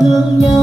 thương nhau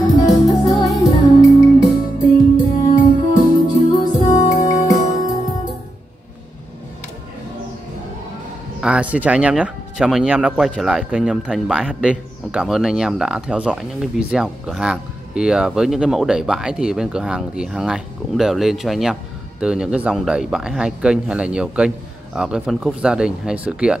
À, xin chào anh em nhé. Chào mừng anh em đã quay trở lại kênh âm thanh bãi HD Cảm ơn anh em đã theo dõi những cái video của cửa hàng. Thì à, với những cái mẫu đẩy bãi thì bên cửa hàng thì hàng ngày cũng đều lên cho anh em. Từ những cái dòng đẩy bãi hai kênh hay là nhiều kênh Ở cái phân khúc gia đình hay sự kiện.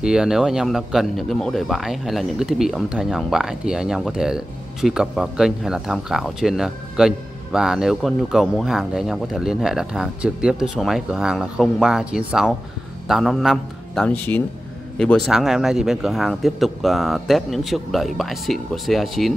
Thì à, nếu anh em đang cần những cái mẫu đẩy bãi hay là những cái thiết bị âm thanh hàng bãi Thì anh em có thể truy cập vào kênh hay là tham khảo trên à, kênh. Và nếu có nhu cầu mua hàng thì anh em có thể liên hệ đặt hàng trực tiếp tới số máy cửa hàng là 0396 855 89 thì buổi sáng ngày hôm nay thì bên cửa hàng tiếp tục uh, test những chiếc đẩy bãi xịn của CA9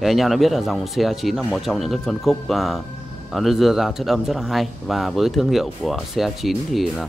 thì anh em đã biết là dòng CA9 là một trong những cái phân khúc uh, nó đưa ra chất âm rất là hay. Và với thương hiệu của CA9 thì là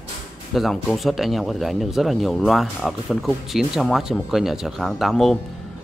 cái dòng công suất anh em có thể đánh được rất là nhiều loa ở cái phân khúc 900W trên một kênh ở trở kháng 8 ohm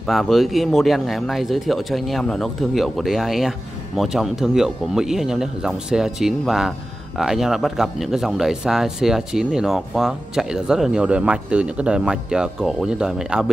và với cái model ngày hôm nay giới thiệu cho anh em là nó thương hiệu của DAE một trong những thương hiệu của Mỹ anh em nhé dòng CA9 và à, anh em đã bắt gặp những cái dòng đẩy xa CA9 thì nó có chạy ra rất là nhiều đời mạch từ những cái đời mạch à, cổ như đời mạch AB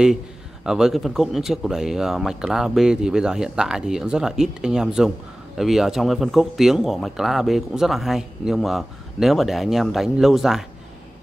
à, với cái phân khúc những chiếc của đẩy à, mạch class AB thì bây giờ hiện tại thì cũng rất là ít anh em dùng. Tại vì ở trong cái phân khúc tiếng của mạch class AB cũng rất là hay nhưng mà nếu mà để anh em đánh lâu dài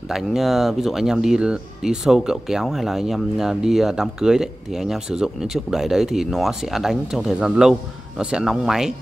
đánh à, ví dụ anh em đi đi sâu kẹo kéo hay là anh em à, đi đám cưới đấy thì anh em sử dụng những chiếc đẩy đấy thì nó sẽ đánh trong thời gian lâu nó sẽ nóng máy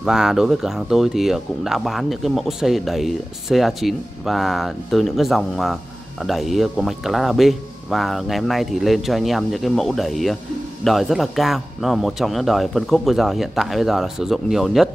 và đối với cửa hàng tôi thì ờ, cũng đã bán những cái mẫu xe đẩy CA9 và từ những cái dòng ờ, đẩy của mạch class AB và ngày hôm nay thì lên cho anh em những cái mẫu đẩy ờ, đời rất là cao. Nó là một trong những đời phân khúc bây giờ, hiện tại bây giờ là sử dụng nhiều nhất.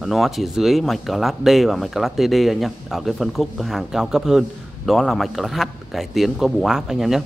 Nó chỉ dưới mạch class D và mạch class TD anh em ở cái phân khúc hàng cao cấp hơn. Đó là mạch class H, cải tiến có bù áp anh em nhé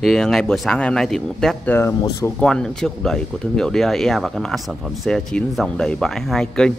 thì ngày buổi sáng ngày hôm nay thì cũng test ờ, một số con những chiếc đẩy của thương hiệu DAE và cái mã sản phẩm C9 dòng đẩy bãi hai kênh.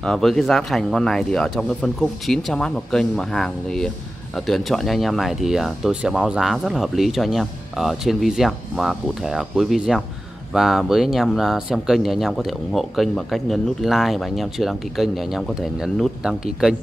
À, với cái giá thành con này thì ở trong cái phân khúc 900W một kênh mà hàng thì à, tuyển chọn cho anh em này thì à, tôi sẽ báo giá rất là hợp lý cho anh em ở trên video mà cụ thể ở cuối video. Và với anh em xem kênh thì anh em có thể ủng hộ kênh bằng cách nhấn nút like và anh em chưa đăng ký kênh thì anh em có thể nhấn nút đăng ký kênh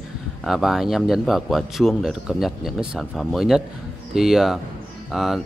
À, và anh em nhấn vào quả chuông để được cập nhật những cái sản phẩm mới nhất. Thì à, à,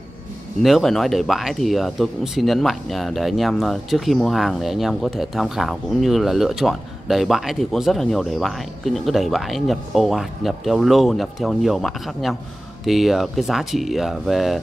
nếu phải nói đẩy bãi thì ờ, tôi cũng xin nhấn mạnh ờ, để anh em ờ, trước khi mua hàng để anh em có thể tham khảo cũng như là lựa chọn. Đẩy bãi thì có rất là nhiều đẩy bãi, cứ những cái đẩy bãi nhập ồ ạt, nhập theo lô, nhập theo nhiều mã khác nhau. Thì cái giá trị về,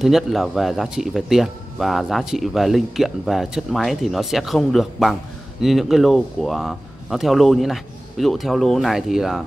thứ nhất là về giá trị về tiền và giá trị về linh kiện, về chất máy thì nó sẽ không được bằng như những cái lô của, nó theo lô như thế này. Ví dụ theo lô này thì là,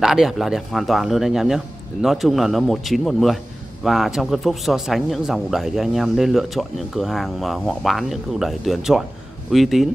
đã đẹp là đẹp hoàn toàn luôn anh em nhé. Nói chung là nó 19 110 và trong cơn phúc so sánh những dòng đẩy thì anh em nên lựa chọn những cửa hàng mà họ bán những cục đẩy tuyển chọn, uy tín.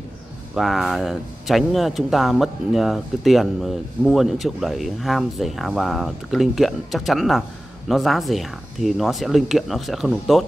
Và tránh ờ, chúng ta mất ờ, cái tiền mua những chiếc đẩy ham rẻ và cái linh kiện chắc chắn là nó giá rẻ thì nó sẽ, linh kiện nó sẽ không được tốt.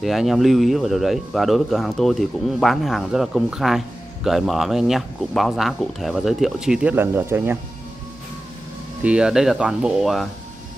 Thì anh em lưu ý vào điều đấy. Và đối với cửa hàng tôi thì cũng bán hàng rất là công khai, cởi mở với anh em, cũng báo giá cụ thể và giới thiệu chi tiết lần lượt cho anh em. Thì ờ, đây là toàn bộ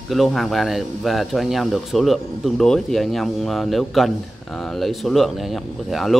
cái lô hàng về này và cho anh em được số lượng cũng tương đối thì anh em ờ, nếu cần à, lấy số lượng thì anh em cũng có thể alo.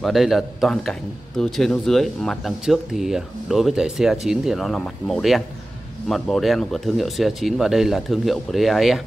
Và đây là toàn cảnh từ trên xuống dưới mặt đằng trước thì ờ, đối với thể xe 9 thì nó là mặt màu đen mặt màu đen của thương hiệu xe 9 và đây là thương hiệu của DAE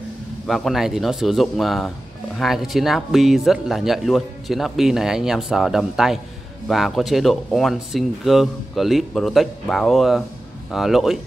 và con này thì nó sử dụng à, hai cái chiến áp bi rất là nhạy luôn. Chiến áp bi này anh em sờ đầm tay và có chế độ on singer clip protect báo à, lỗi.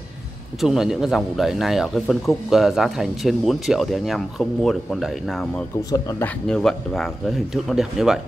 Nói chung là những cái dòng cục đẩy này ở cái phân khúc ờ, giá thành trên 4 triệu thì anh em không mua được con đẩy nào mà công suất nó đạt như vậy và cái hình thức nó đẹp như vậy.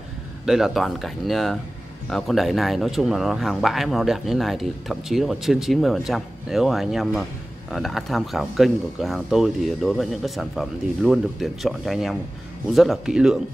Đây là toàn cảnh à, con đẩy này. Nói chung là nó hàng bãi mà nó đẹp như này thì thậm chí nó còn trên 90 phần trăm. Nếu mà anh em à, đã tham khảo kênh của cửa hàng tôi thì đối với những cái sản phẩm thì luôn được tuyển chọn cho anh em cũng rất là kỹ lưỡng.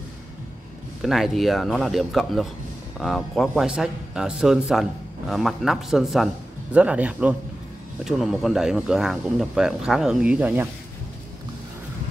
Cái này thì à, nó là điểm cộng rồi. À, có quai sách à, sơn sần à, mặt nắp sơn sần rất là đẹp luôn nói chung là một con đẩy mà cửa hàng cũng nhập về cũng khá là ưng ý cho anh em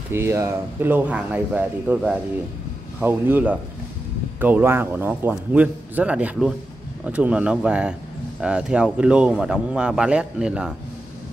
thì uh, cái lô hàng này về thì tôi về thì hầu như là cầu loa của nó còn nguyên rất là đẹp luôn. Nói chung là nó về uh, theo cái lô mà đóng à, ba ballet nên là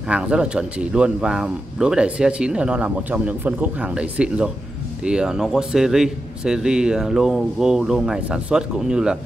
hàng rất là chuẩn chỉ luôn. Và đối với đẩy xe chín thì nó là một trong những phân khúc hàng đẩy xịn rồi. Thì nó có series series à, logo lô ngày sản xuất cũng như là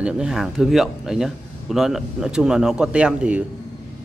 những cái hàng thương hiệu đấy nhá. Nó nói chung là nó có tem thì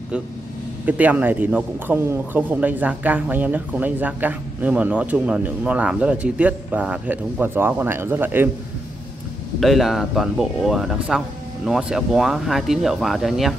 cứ cái tem này thì nó cũng không không không đánh giá cao anh em nhé không đánh giá cao. Nhưng mà nói chung là những nó làm rất là chi tiết và hệ thống quạt gió con này cũng rất là êm. Đây là toàn bộ à, đằng sau. Nó sẽ có hai tín hiệu vào cho anh em.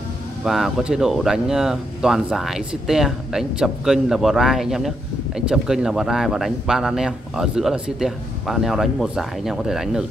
Và có chế độ đánh à, toàn giải site đánh chập kênh là bride anh em nhé. Đánh chập kênh là bride và đánh panel ở giữa là site panel đánh một giải anh em có thể đánh được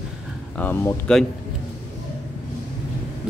à, một kênh.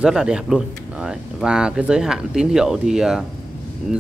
Rất là đẹp luôn. Đấy. và cái giới hạn tín hiệu thì uh,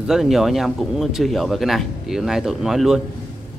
rất là nhiều anh em cũng chưa hiểu về cái này. Thì hôm nay tôi nói luôn.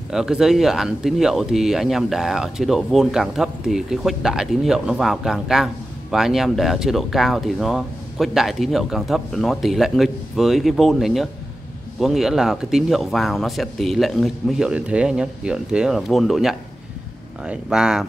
Ờ, cái giới hạn tín hiệu thì anh em để ở chế độ vôn càng thấp thì cái khuếch đại tín hiệu nó vào càng cao. Và anh em để ở chế độ cao thì nó khuếch đại tín hiệu càng thấp nó tỷ lệ nghịch với cái vôn này nhá. Có nghĩa là cái tín hiệu vào nó sẽ tỷ lệ nghịch với hiệu điện thế anh nhé hiệu điện thế là vôn độ nhạy. Đấy, và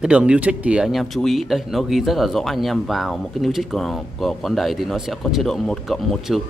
cái đường new trích thì anh em chú ý đây nó ghi rất là rõ anh em vào một cái new trích của, của con đẩy thì nó sẽ có chế độ một cộng một trừ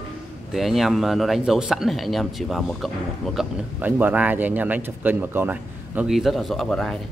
thì anh em à, nó đánh dấu sẵn này anh em chỉ vào một cộng một, một cộng nhé đánh bờ rai thì anh em đánh chập kênh vào cầu này. Nó ghi rất là rõ bờ rai đây.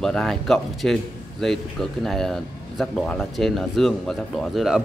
Bờ rai cộng trên dây cửa cái này là rắc đỏ là trên là dương và rắc đỏ dưới là âm.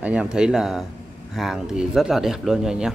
Anh em thấy là hàng thì rất là đẹp luôn nha anh em.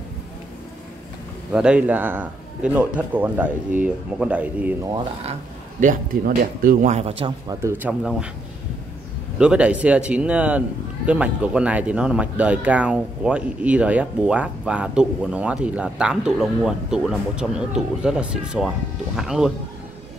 Và đây là cái nội thất của con đẩy thì một con đẩy thì nó đã đẹp thì nó đẹp từ ngoài vào trong và từ trong ra ngoài. Đối với đẩy xe 9 cái mạch của con này thì nó là mạch đời cao, có IRF bù áp và tụ của nó thì là 8 tụ đầu nguồn. Tụ là một trong những tụ rất là xịn sò, tụ hãng luôn.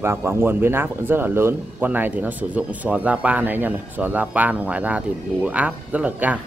Và quả nguồn biến áp cũng rất là lớn. Con này thì nó sử dụng sò Japan này anh em này. Sò Japan ngoài ra thì bù áp rất là cao.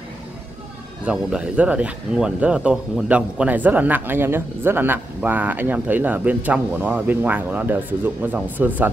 Dòng đẩy rất là đẹp, nguồn rất là to, nguồn đồng. Con này rất là nặng anh em nhé, rất là nặng. Và anh em thấy là bên trong của nó, bên ngoài của nó đều sử dụng cái dòng sơn sần.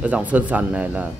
Cái dòng sơn sần này là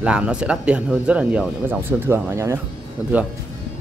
làm nó sẽ đắt tiền hơn rất là nhiều những cái dòng sơn thường anh em nhé sơn thường.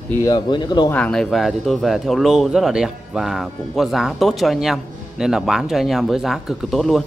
Thì ờ, với những cái lô hàng này về thì tôi về theo lô rất là đẹp và cũng có giá tốt cho anh em nên là bán cho anh em với giá cực kỳ tốt luôn.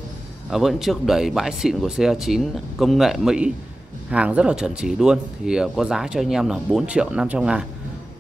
À, vẫn trước đẩy bãi xịn của xe 9 công nghệ Mỹ hàng rất là chuẩn chỉ luôn. Thì ờ, có giá cho anh em là 4 triệu 500 ngàn.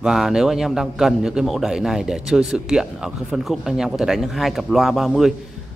Và nếu anh em đang cần những cái mẫu đẩy này để chơi sự kiện ở phân khúc anh em có thể đánh hai cặp loa 30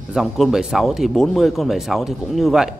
dòng côn 76 thì 40 côn 76 thì cũng như vậy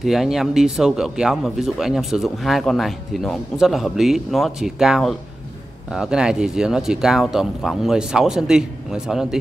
thì anh em đi sâu kẹo kéo mà ví dụ anh em sử dụng hai con này thì nó cũng rất là hợp lý. Nó chỉ cao à, cái này thì nó chỉ cao tầm khoảng 16 cm 16 cm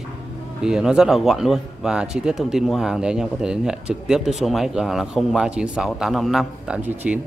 thì nó rất là gọn luôn. Và chi tiết thông tin mua hàng thì anh em có thể liên hệ trực tiếp tới số máy cửa hàng là 0396 855 899